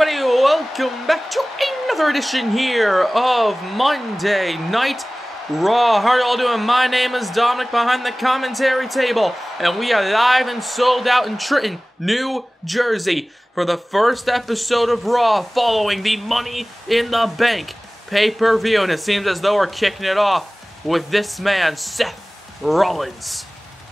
everybody? Welcome back to another edition here of Monday Night Raw. How are y'all doing? My name is Dominic behind the commentary table, and we are live and sold out in Trenton, New Jersey for the first episode of Raw following the Money in the Bank pay-per-view. And it seems as though we're kicking it off with this man, Seth Rollins.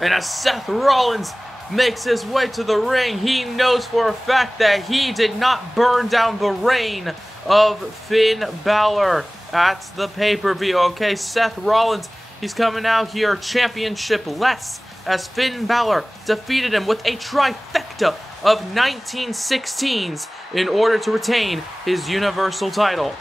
And as Seth Rollins makes his way to the ring, he knows for a fact that he did not burn down the reign of Finn Balor at the pay-per-view. Okay, Seth Rollins, he's coming out here championship less as Finn Balor defeated him with a trifecta of 1916s in order to retain his Universal title.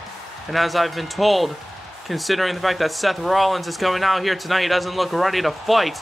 And as I've been told, considering the fact that Seth Rollins is coming out here tonight, he doesn't look ready to fight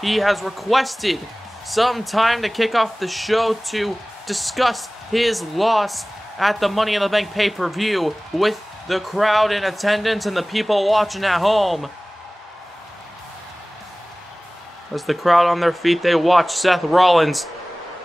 he has requested some time to kick off the show to discuss his loss at the Money in the Bank pay per view with the crowd in attendance and the people watching at home. As the crowd on their feet, they watch Seth Rollins.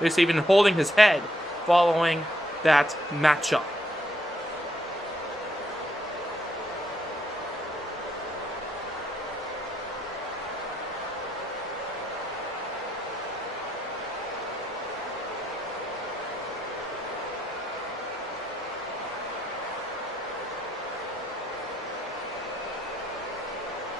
He's even holding his head following that matchup.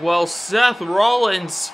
Well, Seth Rollins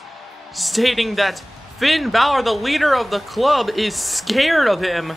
stating that Finn Balor, the leader of the club, is scared of him.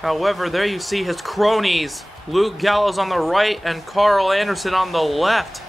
However, there you see his cronies, Luke Gallows on the right and Karl Anderson on the left,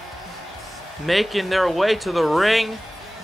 making their way to the ring.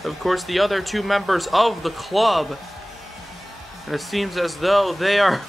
Of course, the other two members of the club. And it seems as though they are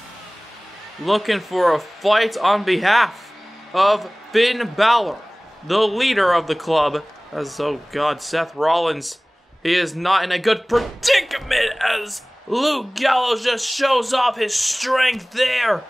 looking for a fight on behalf of Finn Balor, the leader of the club, as, oh god, Seth Rollins, he is not in a good predicament as Luke Gallows just shows off his strength there.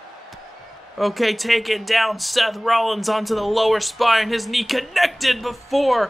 Okay, taking down Seth Rollins onto the lower spine. His knee connected before.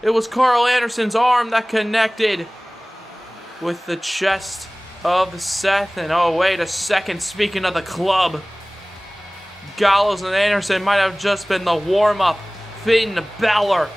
It was Karl Anderson's arm that connected with the chest of Seth. And oh, wait a second. Speaking of the club, Gallows and Anderson might have just been the warm up. Finn Balor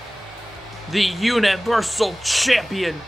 the Universal Champion,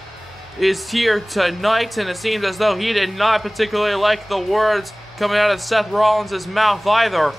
is here tonight, and it seems as though he did not particularly like the words coming out of Seth Rollins' mouth either.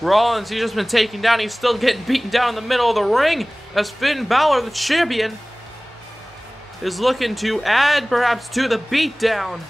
Rollins, he's just been taken down. He's still getting beaten down in the middle of the ring as Finn Balor, the champion, is looking to add perhaps to the beatdown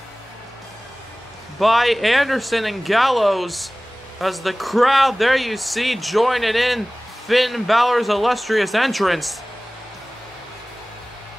by Anderson and Gallows as the crowd there you see joining in Finn Balor's illustrious entrance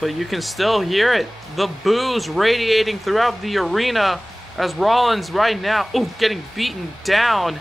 but you can still hear it. The boos radiating throughout the arena as Rollins right now, oh, getting beaten down.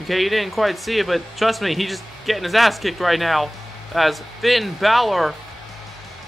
Okay, you didn't quite see it, but trust me, he's just getting his ass kicked right now. As Finn Balor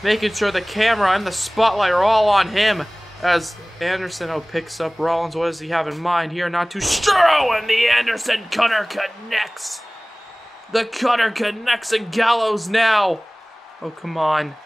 making sure the camera and the spotlight are all on him. As Anderson oh, picks up Rollins, what does he have in mind here? Not too strong, and the Anderson cutter connects. The cutter connects and Gallows now. Oh, come on.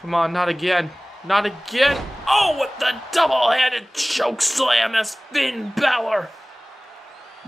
Come on, not again. Not again. Oh, with the double-handed choke slam as Finn Balor,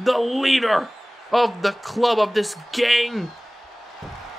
the leader of the club of this gang,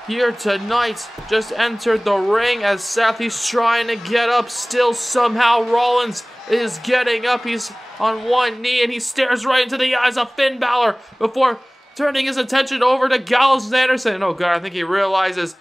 here tonight, just entered the ring as Seth, he's trying to get up. Still, somehow, Rollins is getting up. He's on one knee and he stares right into the eyes of Finn Balor before turning his attention over to Gallows and Anderson. Oh, God, I think he realizes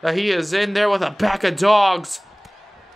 that he is in there with a pack of dogs.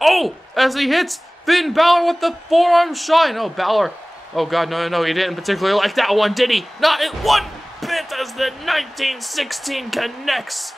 Oh, as he hits Finn Balor with the forearm shine. Oh, Balor. Oh, God, no, no, no. He didn't particularly like that one, did he? Not in one bit as the 1916 connects.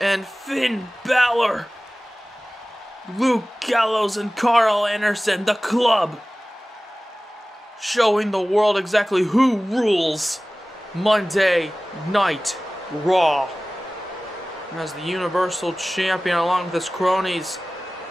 And Finn Balor, Luke Gallows, and Karl Anderson, the club, showing the world exactly who rules Monday Night Raw. As the Universal Champion, along with his cronies,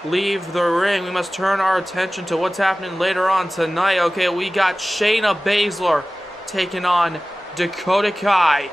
leave the ring, we must turn our attention to what's happening later on tonight. Okay, we got Shayna Baszler taking on Dakota Kai.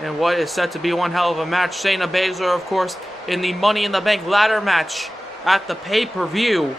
And what is set to be one hell of a match. Shayna Baszler, of course, in the Money in the Bank ladder match at the pay-per-view.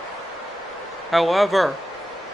However,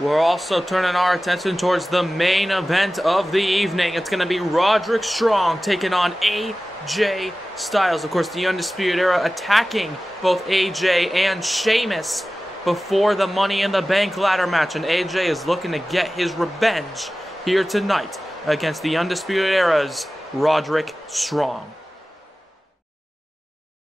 we're also turning our attention towards the main event of the evening. It's going to be Roderick Strong taking on AJ Styles. Of course, the Undisputed Era attacking both AJ and Sheamus before the Money in the Bank ladder match. And AJ is looking to get his revenge here tonight against the Undisputed Era's Roderick Strong.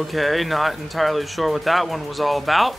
Okay, not entirely sure what that one was all about.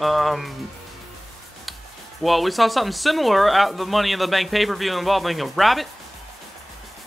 Um, well, we saw something similar at the Money in the Bank pay-per-view involving a rabbit.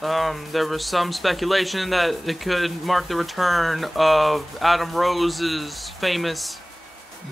Um, there was some speculation that it could mark the return of Adam Rose's famous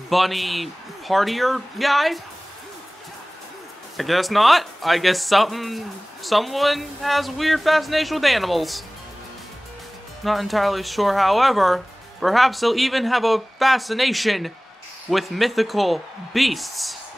bunny partier guy. I guess not. I guess something, someone has a weird fascination with animals. Not entirely sure, however, perhaps they'll even have a fascination with mythical beasts.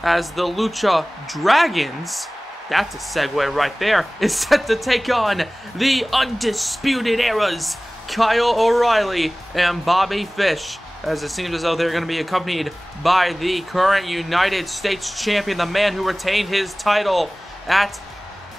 As the Lucha Dragons, that's a segue right there, is set to take on the Undisputed Era's Kyle O'Reilly and Bobby Fish. As it seems as though they're going to be accompanied by the current United States Champion, the man who retained his title at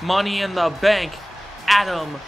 Money in the Bank, Adam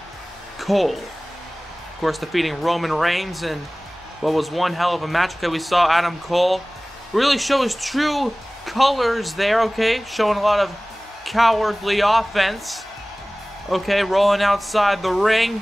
Cole. Of course, defeating Roman Reigns in what was one hell of a match. Okay, we saw Adam Cole really show his true colors there, okay? Showing a lot of cowardly offense. Okay, rolling outside the ring.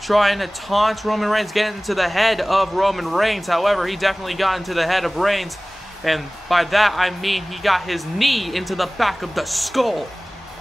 Trying to taunt Roman Reigns, getting into the head of Roman Reigns. However, he definitely got into the head of Reigns. And by that, I mean he got his knee into the back of the skull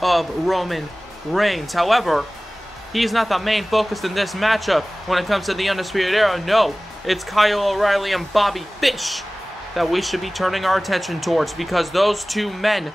of Roman Reigns. However, He's not the main focus in this matchup when it comes to the Undisputed Era. No, it's Kyle O'Reilly and Bobby Fish that we should be turning our attention towards because those two men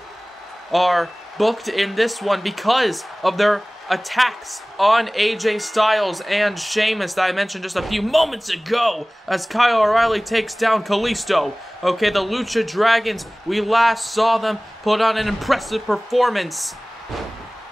are booked in this one because of their attacks on AJ Styles and Sheamus that I mentioned just a few moments ago as Kyle O'Reilly takes down Kalisto. Okay, the Lucha Dragons, we last saw them put on an impressive performance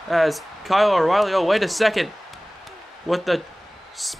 as Kyle O'Reilly, oh, wait a second. With the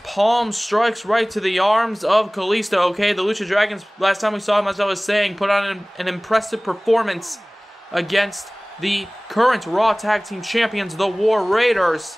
palm strikes right to the arms of Kalisto. Okay, the Lucha Dragons, last time we saw them, as I was saying, put on an, an impressive performance against the current Raw Tag Team Champions, the War Raiders.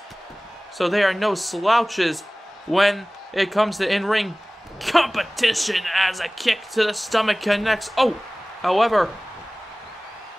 So they are no slouches when it comes to in-ring competition as a kick to the stomach connects. Oh, however,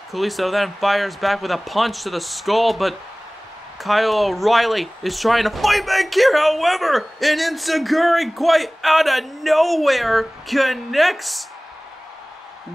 Kalisto then fires back with a punch to the skull, but Kyle O'Reilly is trying to fight back here. However, an Enzuigiri quite out of nowhere connects.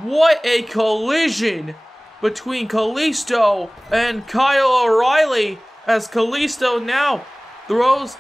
What a collision between Kalisto and Kyle O'Reilly as Kalisto now throws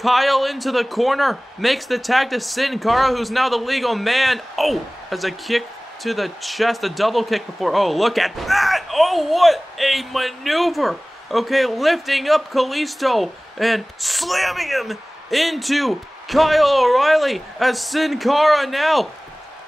Kyle into the corner, makes the tag to Sin Cara, who's now the legal man. Oh, as a kick to the chest, a double kick before. Oh, look at that. Oh, what a maneuver Okay, lifting up Kalisto and slamming him into Kyle O'Reilly as Sin Cara now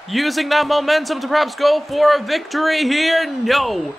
using that momentum to perhaps go for a victory here. No.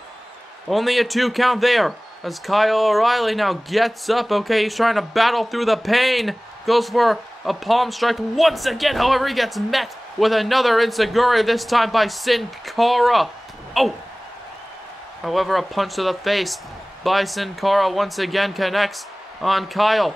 Only a two count there as Kyle O'Reilly now gets up. Okay, he's trying to battle through the pain. Goes for a palm strike once again. However, he gets met with another Enzuigiri, this time by Sin Cara. Oh! However, a punch to the face by Sin Cara once again connects on Kyle.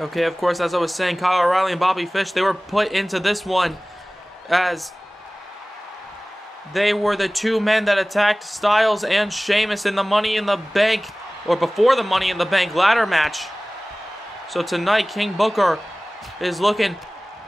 Okay, of course, as I was saying, Kyle O'Reilly and Bobby Fish, they were put into this one as they were the two men that attacked Styles and Sheamus in the Money in the Bank, or before the Money in the Bank ladder match. So tonight, King Booker is looking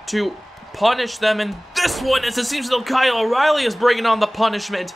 to punish them in this one, as it seems though Kyle O'Reilly is bringing on the punishment.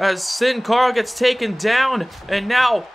As Sin Cara gets taken down, and now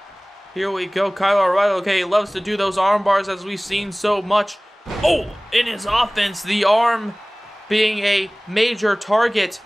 here we go, Kyle O'Reilly. Okay, he loves to do those arm bars as we've seen so much. Oh, in his offense, the arm being a major target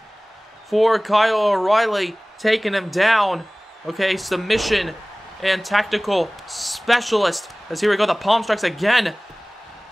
for Kyle O'Reilly, taking him down. Okay, submission and tactical specialist. As here we go, the palm strikes again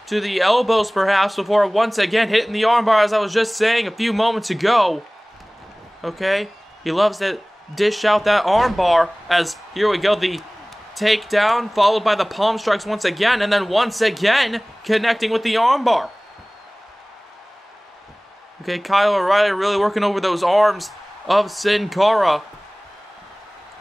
to the elbows perhaps before once again hitting the armbar as I was just saying a few moments ago. Okay, he loves to dish out that armbar as here we go, the takedown, followed by the palm strikes once again, and then once again connecting with the armbar. Okay, Kyle O'Reilly really working over those arms of Sin Cara.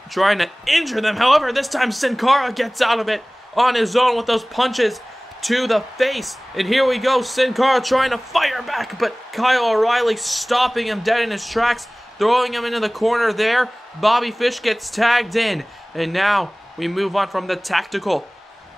Trying to injure them. However, this time Sin Cara gets out of it on his own with those punches to the face. And here we go, Sin Cara trying to fire back, but Kyle O'Reilly stopping him dead in his tracks, throwing him into the corner there. Bobby Fish gets tagged in. And now we move on from the tactical.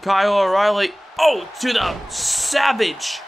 Kyle O'Reilly, oh, to the savage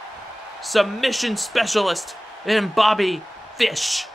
submission specialist in Bobby Fish.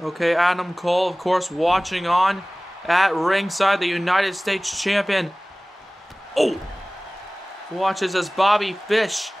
Okay, Adam Cole, of course, watching on at ringside, the United States champion. Oh! Watches as Bobby Fish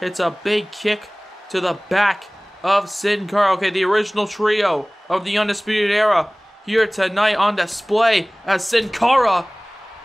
hits a big kick to the back of Sin Cara. Okay, the original trio of the Undisputed Era here tonight on display as Sin Cara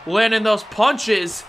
landing those punches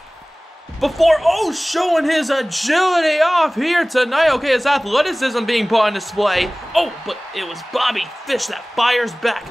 before, oh, showing his agility off here tonight. Okay, his athleticism being put on display. Oh, but it was Bobby Fish that fires back,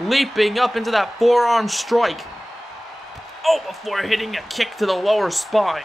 leaping up into that forearm strike. Oh, before hitting a kick to the lower spine.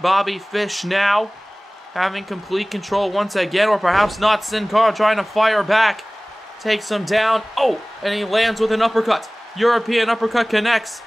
Bobby Fish now having complete control once again, or perhaps not Sin Cara trying to fire back takes him down. Oh, and he lands with an uppercut. European uppercut connects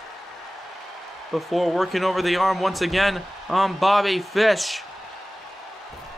before working over the arm once again on Bobby Fish.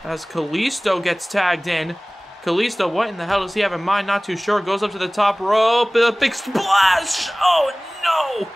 As Kalisto gets tagged in. Kalisto, what in the hell does he have in mind? Not too sure. Goes up to the top rope. A big splash. Oh, no.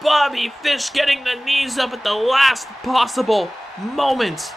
Bobby Fish getting the knees up at the last possible moment.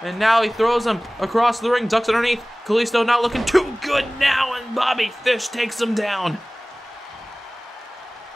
And now he throws him across the ring, ducks underneath. Kalisto not looking too good now, and Bobby Fish takes him down.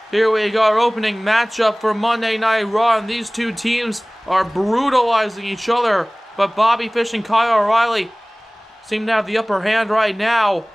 Here we go, our opening matchup for Monday Night Raw, and these two teams are brutalizing each other. But Bobby Fish and Kyle O'Reilly seem to have the upper hand right now.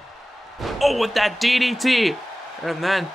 Oh, with that DDT. And then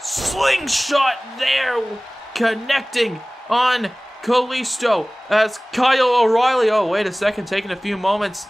slingshot there, connecting on Kalisto as Kyle O'Reilly. Oh, wait a second, taking a few moments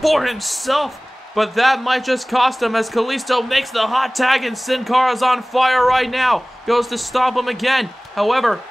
for himself. But that might just cost him as Kalisto makes the hot tag and Sin Cara's on fire right now. Goes to stop him again. However,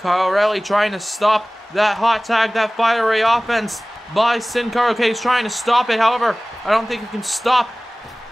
Kyle O'Reilly trying to stop that hot tag, that fiery offense by Sin Cara. Okay, he's trying to stop it. However, I don't think he can stop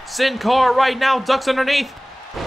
Sin Cara right now. Ducks underneath.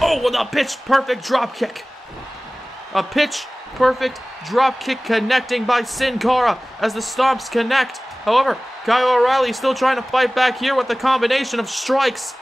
Oh, with a pitch perfect drop kick. A pitch perfect drop kick connecting by Sin Cara as the stomps connect. However, Kyle O'Reilly still trying to fight back here with the combination of strikes.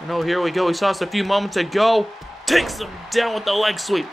And oh, here we go. We saw us a few moments ago. Takes him down with the leg sweep.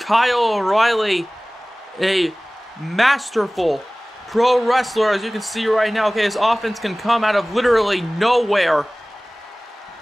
Kyle O'Reilly, a masterful pro wrestler, as you can see right now. Okay, his offense can come out of literally nowhere.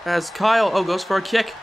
As Kyle, oh, goes for a kick.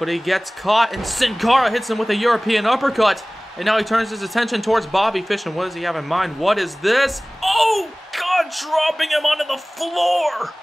But he gets caught, and Sin Cara hits him with a European uppercut. And now he turns his attention towards Bobby Fish. And what does he have in mind? What is this? Oh, God, dropping him onto the floor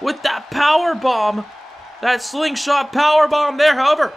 with that power bomb. That slingshot power bomb there. However,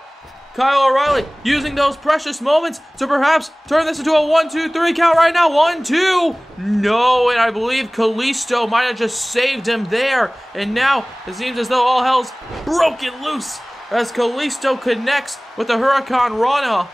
Kyle O'Reilly using those precious moments to perhaps turn this into a one, two, three count right now. One, two. No, and I believe Kalisto might have just saved him there. And now it seems as though all hell's broken loose as Kalisto connects with the Hurricanrana.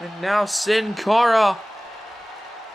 And now Sin Cara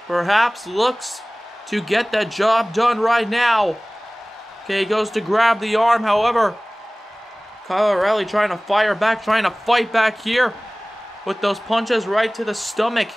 perhaps looks to get that job done right now. Okay, he goes to grab the arm, however, Kyle O'Reilly trying to fire back, trying to fight back here with those punches right to the stomach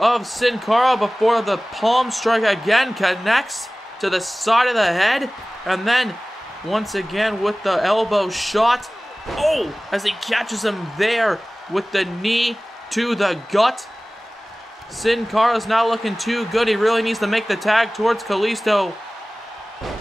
of Sin Cara before the palm strike again connects to the side of the head. And then once again with the elbow shot. Oh, as he catches him there with the knee to the gut. Sin Cara's not looking too good. He really needs to make the tag towards Kalisto.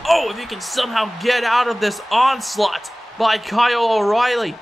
Oh, if he can somehow get out of this onslaught by Kyle O'Reilly.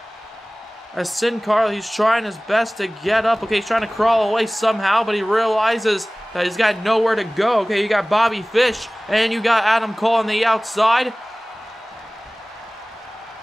As Sin Cara, he's trying his best to get up. Okay, he's trying to crawl away somehow, but he realizes that he's got nowhere to go. Okay, you got Bobby Fish, and you got Adam Cole on the outside.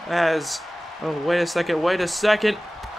As, oh, wait a second, wait a second.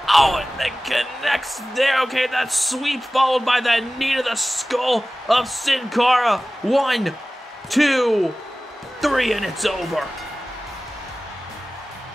Oh, and then connects there. Okay, that sweep followed by that knee to the skull of Sin Cara. One, two, three, and it's over.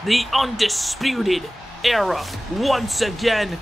The undisputed era once again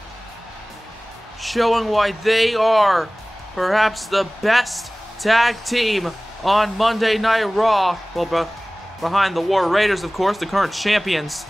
showing why they are perhaps the best tag team on Monday Night Raw. Well, behind the War Raiders, of course, the current champions.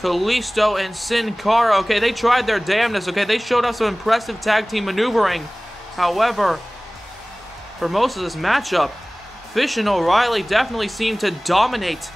Kalisto and Sin Cara, okay, they tried their damnness, okay, they showed us some impressive tag team maneuvering. However, for most of this matchup, Fish and O'Reilly definitely seemed to dominate.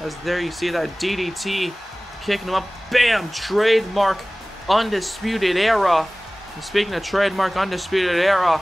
As there you see that DDT kicking him up. Bam! Trademark Undisputed Era. And speaking of trademark Undisputed Era,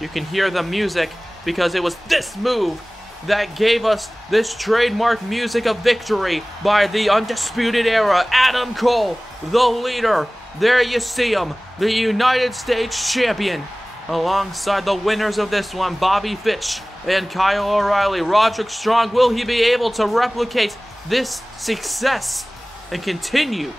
you can hear the music because it was this move that gave us this trademark music of victory by the Undisputed Era, Adam Cole, the leader. There you see him, the United States Champion, alongside the winners of this one, Bobby Fish and Kyle O'Reilly. Roderick Strong, will he be able to replicate this success and continue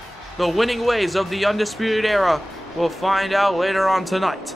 the winning ways of the Undisputed Era? We'll find out later on tonight.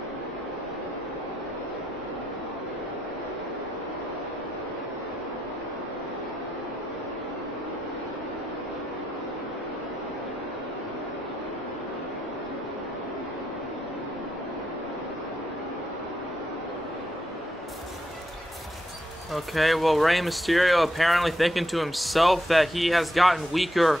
Okay, well, Rey Mysterio apparently thinking to himself that he has gotten weaker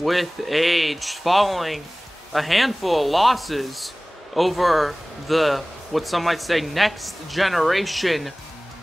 with age following a handful of losses over the, what some might say, next generation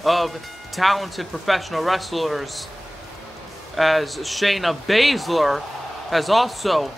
of talented professional wrestlers as Shayna Baszler has also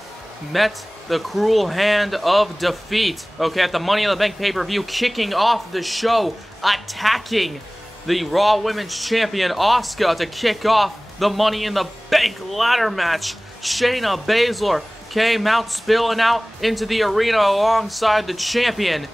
met the cruel hand of defeat. Okay, at the Money in the Bank pay-per-view, kicking off the show, attacking the Raw Women's Champion Asuka to kick off the Money in the Bank ladder match. Shayna Baszler came out spilling out into the arena alongside the champion.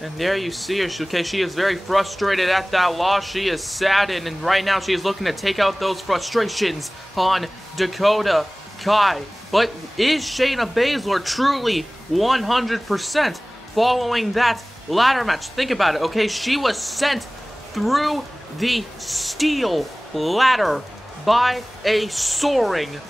And there you see her. Okay, she is very frustrated at that loss. She is saddened, and right now she is looking to take out those frustrations on Dakota Kai. But is Shayna Baszler truly 100% following that ladder match? Think about it, okay? She was sent through the steel ladder by a soaring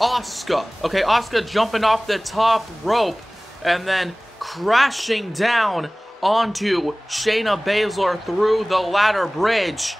Asuka. Okay, Asuka jumping off the top rope and then crashing down onto Shayna Baszler through the ladder bridge.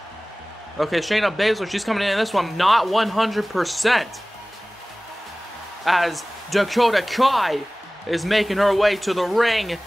Okay, Shayna Baszler, she's coming in this one not 100%. As Dakota Kai is making her way to the ring,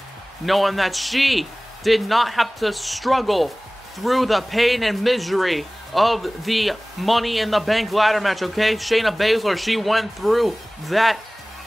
knowing that she did not have to struggle through the pain and misery of the Money in the Bank ladder match, okay? Shayna Baszler, she went through that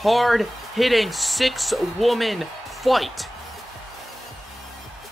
hard-hitting six-woman fight.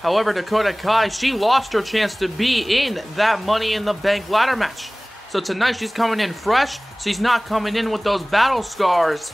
However, Dakota Kai, she lost her chance to be in that Money in the Bank ladder match. So tonight she's coming in fresh. She's not coming in with those battle scars.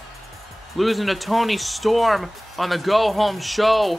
Losing to Toni Storm on the go-home show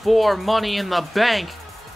for Money in the Bank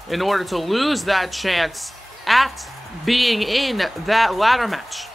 in order to lose that chance at being in that ladder match.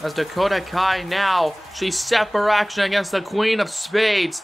As Dakota Kai now, she's set for action against the Queen of Spades.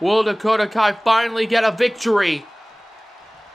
Will Dakota Kai finally get a victory?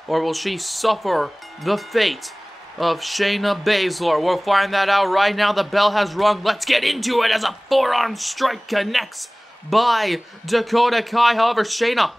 Or will she suffer the fate of Shayna Baszler? We'll find that out right now. The bell has rung. Let's get into it as a forearm strike connects by Dakota Kai. However, Shayna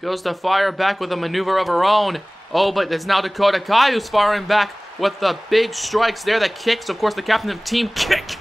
goes to fire back with a maneuver of her own. Oh, but it's now Dakota Kai who's firing back with the big strikes there. The kicks, of course, the captain of team kick.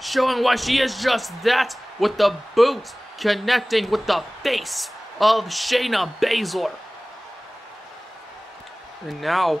Showing why she is just that with the boot connecting with the face of Shayna Baszler. And now,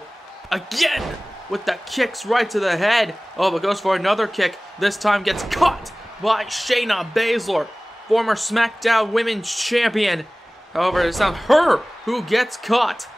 again, with the kicks right to the head. Oh, but goes for another kick. This time gets caught by Shayna Baszler, former SmackDown Women's Champion. However, it's not her who gets caught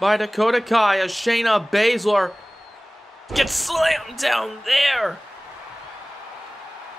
by Dakota Kai as Shayna Baszler gets slammed down there.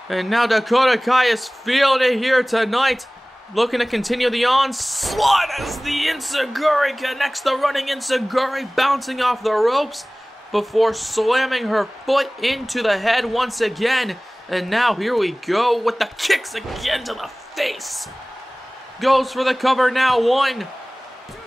And now Dakota Kai is feeling it here tonight. Looking to continue the onslaught as the Enzuigiri connects the running Enzuigiri, bouncing off the ropes before slamming her foot into the head once again. And now here we go with the kicks again to the face. Goes for the cover now. One,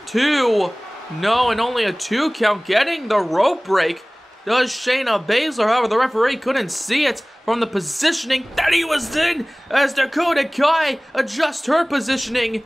two, no, and only a two count getting the rope break. Does Shayna Baszler, however, the referee couldn't see it from the positioning that he was in as Dakota Kai adjusts her positioning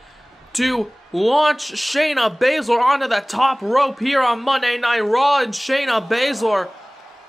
to launch Shayna Baszler onto the top rope here on Monday Night Raw, and Shayna Baszler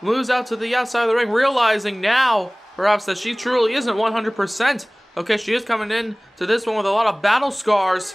moves out to the outside of the ring, realizing now, perhaps, that she truly isn't 100%. Okay, she is coming in to this one with a lot of battle scars.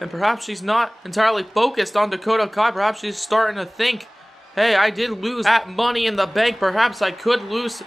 And perhaps she's not entirely focused on Dakota Kai. Perhaps she's starting to think, hey, I did lose that money in the bank. Perhaps I could lose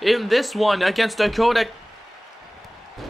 in this one against Dakota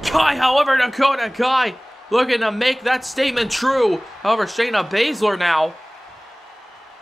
Kai. However, Dakota Kai looking to make that statement true. However, Shayna Baszler now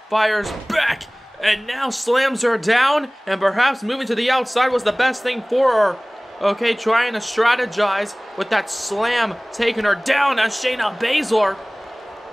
fires back and now slams her down. And perhaps moving to the outside was the best thing for her. Okay, trying to strategize with that slam, taking her down as Shayna Baszler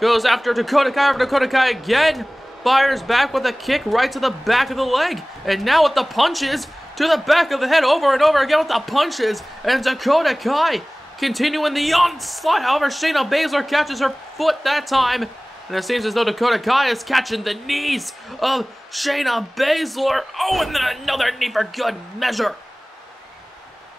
goes after Dakota Kai. over Dakota Kai again fires back with a kick right to the back of the leg. And now with the punches to the back of the head over and over again with the punches. And Dakota Kai continuing the onslaught. However, Shayna Baszler catches her foot that time. And it seems as though Dakota Kai is catching the knees of Shayna Baszler. Oh, and then another knee for good measure.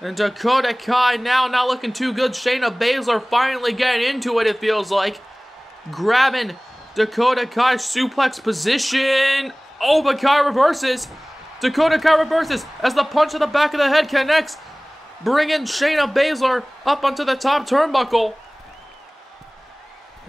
And Dakota Kai now not looking too good. Shayna Baszler finally getting into it, it feels like. Grabbing Dakota Kai suplex position. Oh, but Kai reverses. Dakota Kai reverses as the punch to the back of the head connects. Bringing Shayna Baszler up onto the top turnbuckle.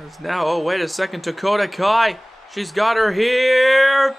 As now, oh, wait a second. Dakota Kai. She's got her here.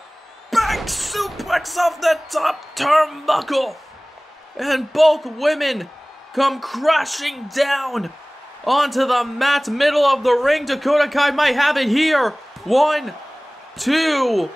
Back suplex off the top turnbuckle and both women come crashing down onto the mat middle of the ring. Dakota Kai might have it here. One, two,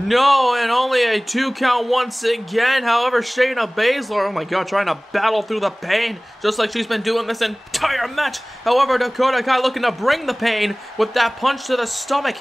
no, and only a two count once again. However, Shayna Baszler, oh my god, trying to battle through the pain, just like she's been doing this entire match. However, Dakota Kai looking to bring the pain with that punch to the stomach.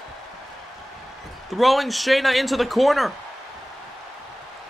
Throwing Shayna into the corner.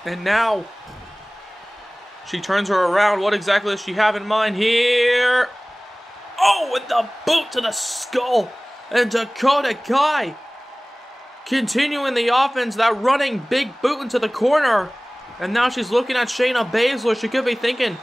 And now, she turns her around. What exactly does she have in mind here? Oh, with the boot to the skull. And Dakota Kai continuing the offense, that running big boot into the corner. And now she's looking at Shayna Baszler. She could be thinking,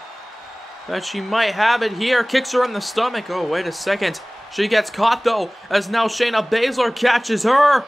that she might have it here. Kicks her in the stomach. Oh, wait a second. She gets caught though, as now Shayna Baszler catches her.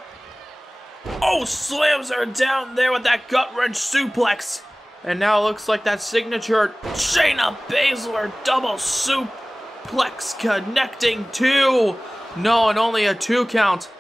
Oh, slams her down there with that gut wrench suplex. And now it looks like that signature Shayna Baszler double suplex connecting two. No, and only a two count.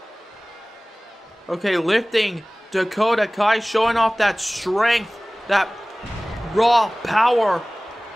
Okay, lifting Dakota Kai, showing off that strength, that raw power.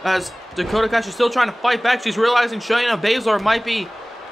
As Dakota Kai, she's still trying to fight back. She's realizing Shayna Baszler might be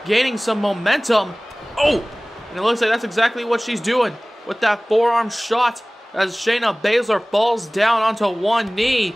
gaining some momentum. Oh, and it looks like that's exactly what she's doing with that forearm shot as Shayna Baszler falls down onto one knee.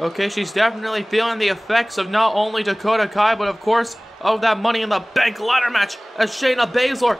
Okay, she's definitely feeling the effects of not only Dakota Kai, but of course of that Money in the Bank ladder match as Shayna Baszler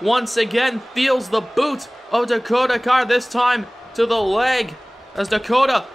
once again feels the boot of Dakota Kai, this time to the leg. As Dakota,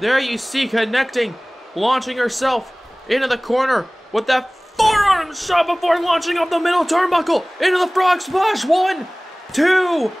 there you see connecting, launching herself into the corner with that forearm shot before launching off the middle turnbuckle into the frog splash. One, two,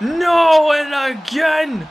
no, and again.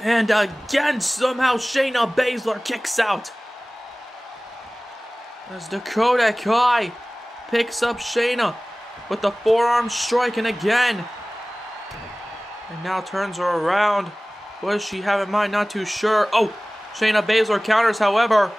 And again, somehow Shayna Baszler kicks out. As Dakota Kai picks up Shayna with the forearm strike and again. And now turns her around. What does she have in mind? Not too sure. Oh, Shayna Baszler counters, however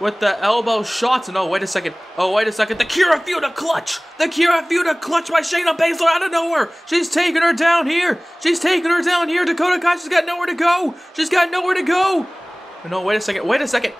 with the elbow shots. No, wait a second. Oh, wait a second. The Kirifuda clutch. The Kirifuda clutch by Shayna Baszler out of nowhere. She's taking her down here. She's taking her down here. Dakota Kai, she's got nowhere to go. She's got nowhere to go. No, wait a second. Wait a second.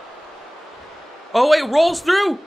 Oh, wait, rolls through.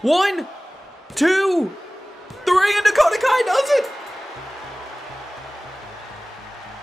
One, two, three, and Dakota Kai does it.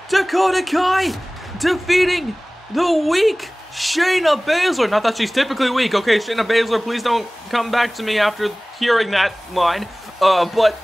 Dakota Kai defeating the weak Shayna Baszler. Not that she's typically weak. Okay, Shayna Baszler, please don't come back to me after hearing that line. Uh, but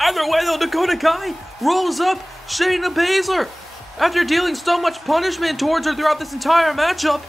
either way, though, Dakota Kai rolls up Shayna Baszler. After dealing so much punishment towards her throughout this entire matchup,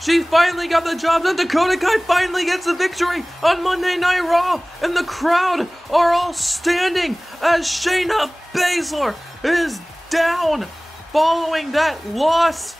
she finally got the job done. Dakota Kai finally gets the victory on Monday Night Raw, and the crowd are all standing as Shayna Baszler is down following that loss.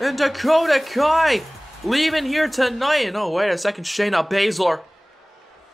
And Dakota Kai leaving here tonight. And oh, wait a second, Shayna Baszler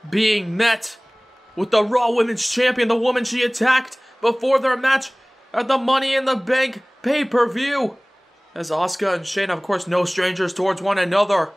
being met with the Raw Women's Champion, the woman she attacked before their match at the Money in the Bank pay-per-view. As Asuka and Shayna, of course, no strangers towards one another,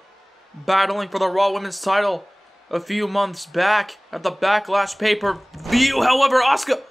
battling for the Raw Women's title a few months back at the Backlash pay-per-view. However, Asuka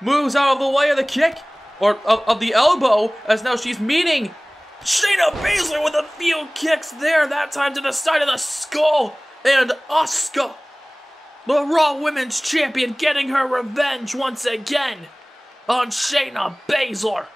moves out of the way of the kick, or of, of the elbow, as now she's meeting Shayna Baszler with a few kicks there, that time to the side of the skull. And Asuka, the Raw Women's Champion, getting her revenge once again on Shayna Baszler.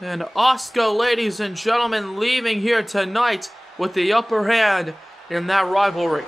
And Asuka, ladies and gentlemen, leaving here tonight with the upper hand in that rivalry.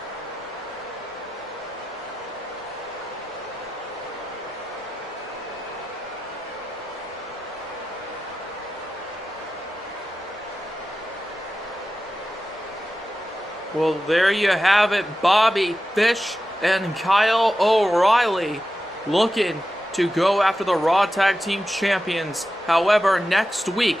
Well, there you have it. Bobby Fish and Kyle O'Reilly looking to go after the Raw Tag Team Champions. However, next week,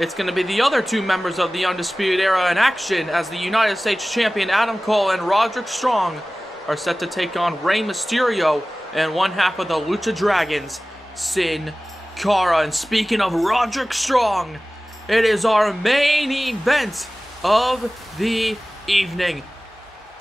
it's going to be the other two members of the Undisputed Era in action as the United States Champion Adam Cole and Roderick Strong are set to take on Rey Mysterio and one half of the Lucha Dragons, Sin Cara. And speaking of Roderick Strong, it is our main event of the evening.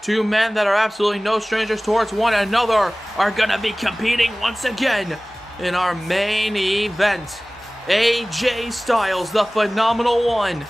Two men that are absolutely no strangers towards one another are gonna be competing once again in our main event. AJ Styles, the phenomenal one,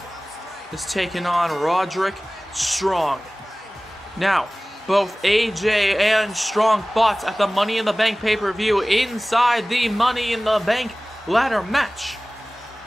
is taking on Roderick Strong. Now, both AJ and Strong fought at the Money in the Bank pay-per-view inside the Money in the Bank ladder match.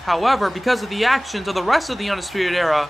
However, because of the actions of the rest of the Undisputed Era,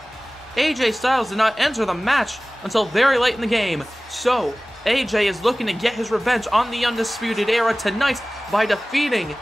AJ Styles did not enter the match until very late in the game. So, AJ is looking to get his revenge on the Undisputed Era tonight by defeating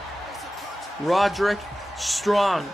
Roderick Strong.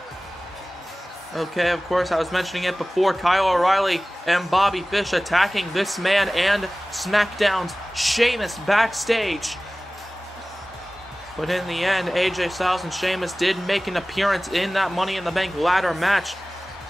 Okay, of course, I was mentioning it before. Kyle O'Reilly and Bobby Fish attacking this man and SmackDown's Sheamus backstage. But in the end, AJ Styles and Sheamus did make an appearance in that Money in the Bank ladder match.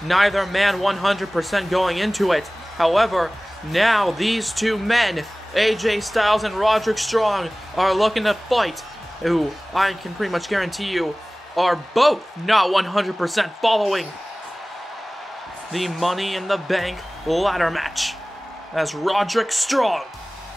Neither man 100% going into it. However, now these two men, AJ Styles and Roderick Strong, are looking to fight. Who I can pretty much guarantee you are both not 100% following the Money in the Bank ladder match. As Roderick Strong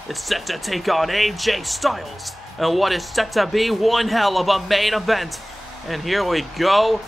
is set to take on AJ Styles and what is set to be one hell of a main event. And here we go.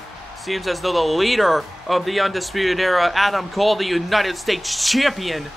Seems as though the leader of the Undisputed Era, Adam Cole, the United States Champion,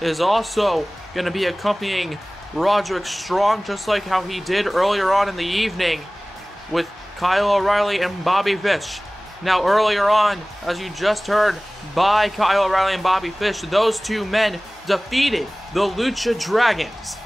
is also going to be accompanying Roderick Strong, just like how he did earlier on in the evening with Kyle O'Reilly and Bobby Fish. Now, earlier on, as you just heard by Kyle O'Reilly and Bobby Fish, those two men defeated the Lucha Dragons.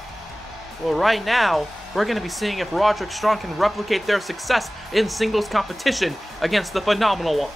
Well, right now, we're going to be seeing if Roderick Strong can replicate their success in singles competition against the Phenomenal One.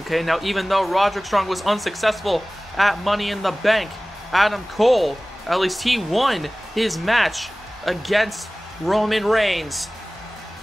Okay, now even though Roderick Strong was unsuccessful at Money in the Bank, Adam Cole, at least he won his match against Roman Reigns,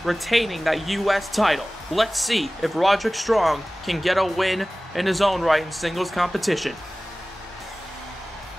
retaining that U.S. title. Let's see if Roderick Strong can get a win in his own right in singles competition.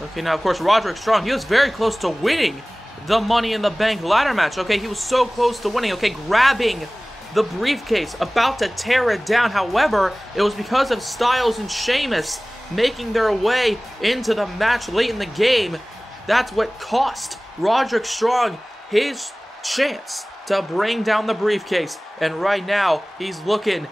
Okay, now, of course, Roderick Strong, he was very close to winning the Money in the Bank ladder match. Okay, he was so close to winning. Okay, grabbing the briefcase, about to tear it down. However, it was because of Styles and Sheamus making their way into the match late in the game. That's what cost Roderick Strong his chance to bring down the briefcase. And right now, he's looking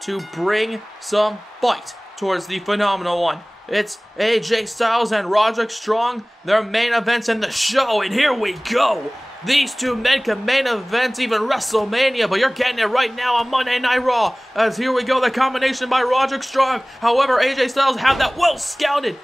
to bring some fight towards the phenomenal one. It's AJ Styles and Roderick Strong, their main events in the show, and here we go! These two men can main event even WrestleMania, but you're getting it right now on Monday Night Raw. As here we go, the combination by Roderick Strong. However, AJ Styles have that well scouted,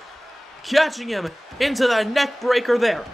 catching him into the neck breaker there.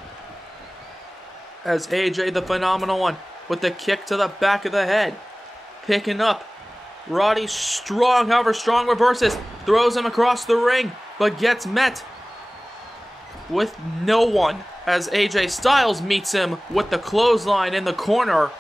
As AJ, the phenomenal one, with the kick to the back of the head, picking up Roddy Strong. However, Strong reverses, throws him across the ring but gets met with no one as AJ Styles meets him with the clothesline in the corner.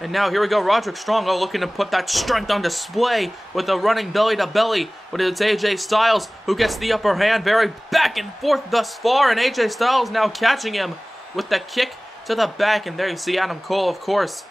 And now here we go, Roderick Strong looking to put that strength on display with a running belly to belly. But it's AJ Styles who gets the upper hand, very back and forth thus far. And AJ Styles now catching him with the kick to the back. And there you see Adam Cole, of course,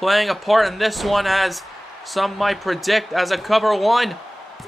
playing a part in this one as some might predict as a cover one.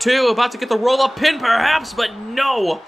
Two, about to get the roll-up pin perhaps, but no.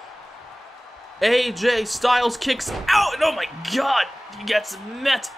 AJ Styles kicks out, and oh my god, he gets met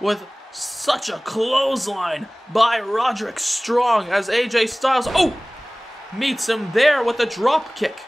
with such a clothesline by Roderick Strong as AJ Styles, oh, meets him there with a drop kick.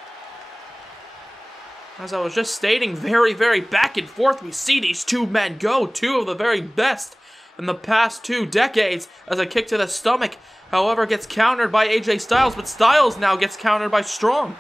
As I was just stating, very, very back and forth, we see these two men go, two of the very best in the past two decades as a kick to the stomach However, gets countered by AJ Styles, but Styles now gets countered by Strong.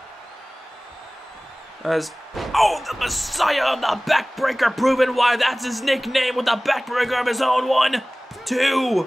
As, oh, the Messiah of the Backbreaker, proving why that's his nickname with the Backbreaker of his own. One, two,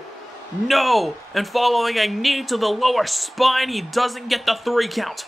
no. And following a knee to the lower spine, he doesn't get the three count.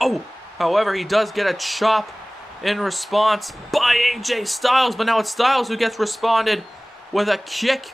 Oh, however, he does get a chop in response by AJ Styles, but now it's Styles who gets responded with a kick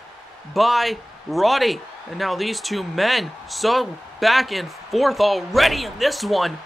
by Roddy. And now these two men so back and forth already in this one.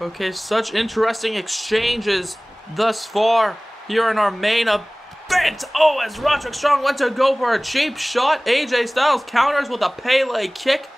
Okay, such interesting exchanges thus far here in our main event. Oh, as Roderick Strong went to go for a cheap shot, AJ Styles counters with a Pele kick.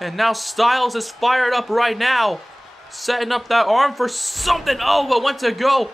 And now Styles is fired up right now. Setting up that arm for something. Oh, but went to go.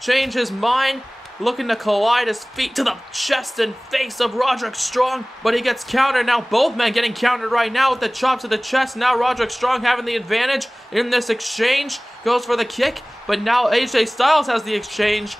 Change his mind. Looking to collide his feet to the chest and face of Roderick Strong. But he gets countered. Now both men getting countered right now with the chop to the chest. Now Roderick Strong having the advantage in this exchange. Goes for the kick. But now AJ Styles has the exchange.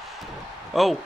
Oh.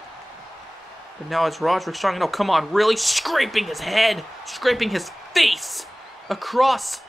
But now it's Roderick Strong. No, come on. Really scraping his head. Scraping his face across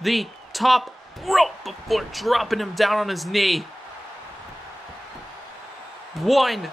the top rope before dropping him down on his knee. One,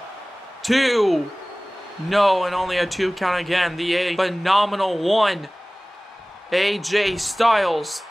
two. No, and only a two count again. The a phenomenal one. AJ Styles.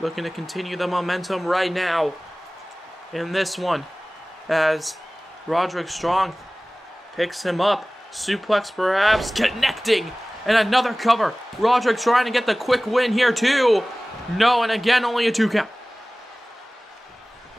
Looking to continue the momentum right now in this one as Roderick Strong picks him up. Suplex perhaps connecting and another cover. Roderick trying to get the quick win here too. No, and again, only a two count.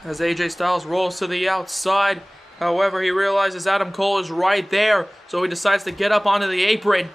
As AJ Styles rolls to the outside. However, he realizes Adam Cole is right there. So he decides to get up onto the apron.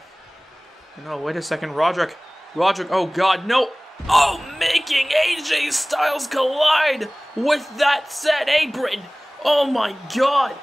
No, oh, wait a second. Roderick. Roderick. Oh, God. No. Oh, making AJ Styles collide with that set apron. Oh, my God.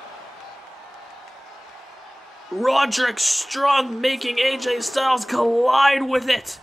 Roderick Strong making AJ Styles collide with it.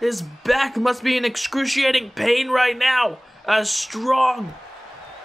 His back must be in excruciating pain right now as Strong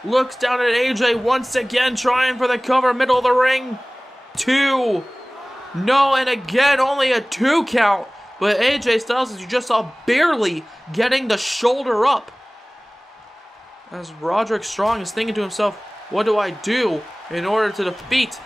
looks down at AJ once again trying for the cover middle of the ring. Two. No, and again only a two count. But AJ Styles, as you just saw, barely getting the shoulder up. As Roderick Strong is thinking to himself, what do I do in order to defeat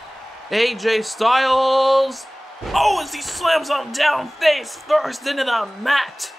AJ Styles. Oh, as he slams him down face first into the mat.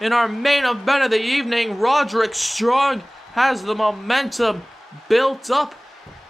In our main event of the evening, Roderick Strong has the momentum built up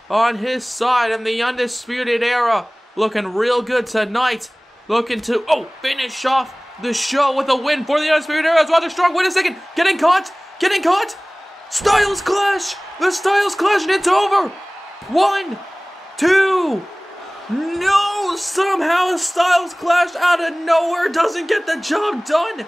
on his side in the Undisputed Era. Looking real good tonight. Looking to, oh, finish off the show with a win for the Undisputed Era. As Roderick Strong, wait a second, getting caught, getting caught. Styles Clash, the Styles Clash, and it's over. One, two, no! Somehow Styles Clash out of nowhere doesn't get the job done!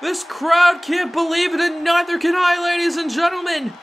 This crowd can't believe it, and neither can I, ladies and gentlemen!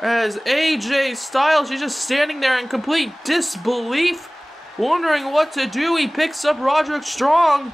As AJ Styles is just standing there in complete disbelief, wondering what to do, he picks up Roderick Strong,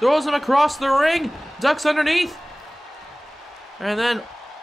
throws him across the ring, ducks underneath, and then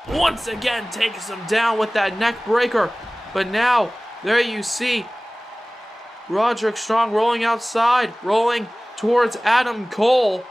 once again takes him down with that neck breaker. But now there you see Roderick Strong rolling outside, rolling towards Adam Cole,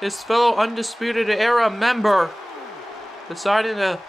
his fellow Undisputed Era member, deciding to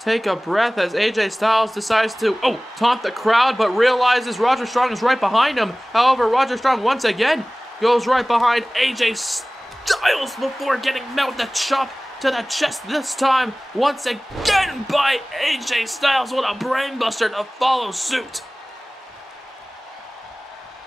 take a breath as AJ Styles decides to, oh, taunt the crowd, but realizes Roger Strong is right behind him. However, Roger Strong once again goes right behind AJ Styles before getting met with the chop to the chest this time, once again by AJ Styles. What a brainbuster to follow suit.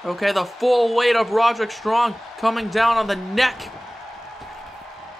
Okay, the full weight of Roderick Strong coming down on the neck.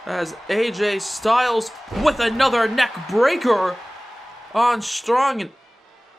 As AJ Styles with another neck breaker on Strong. And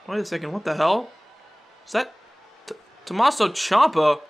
wait a second, what the hell? Is that T Tommaso Ciampa?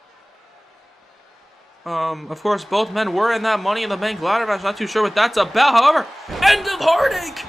Um, of course, both men were in that Money in the Bank ladder match. Not too sure what that's about. However, end of heartache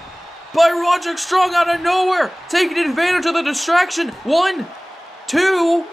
by Roderick Strong out of nowhere, taking advantage of the distraction. One, two,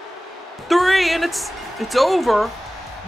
three, and it's it's over.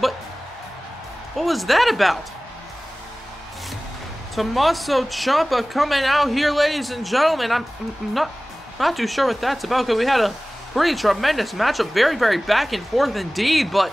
But what was that about? Tommaso Ciampa coming out here, ladies and gentlemen. I'm, I'm not not too sure what that's about because we had a pretty tremendous matchup, very very back and forth indeed, but.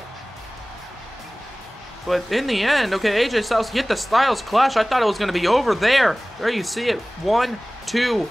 But in the end, okay, AJ Styles get the Styles Clash. I thought it was going to be over there. There you see it. One, two,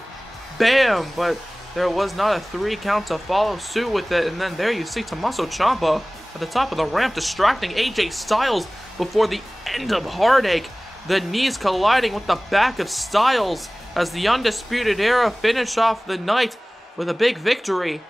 bam. But there was not a three count to follow suit with it. And then there you see Tommaso Ciampa at the top of the ramp distracting AJ Styles before the end of Heartache. The knees colliding with the back of Styles as the Undisputed Era finish off the night with a big victory.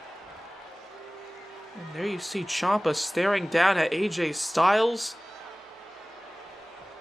And there you see Ciampa staring down at AJ Styles.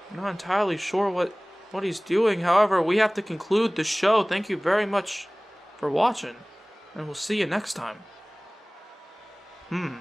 I'm not entirely sure what, what he's doing. However, we have to conclude the show. Thank you very much for watching. And we'll see you next time. Hmm.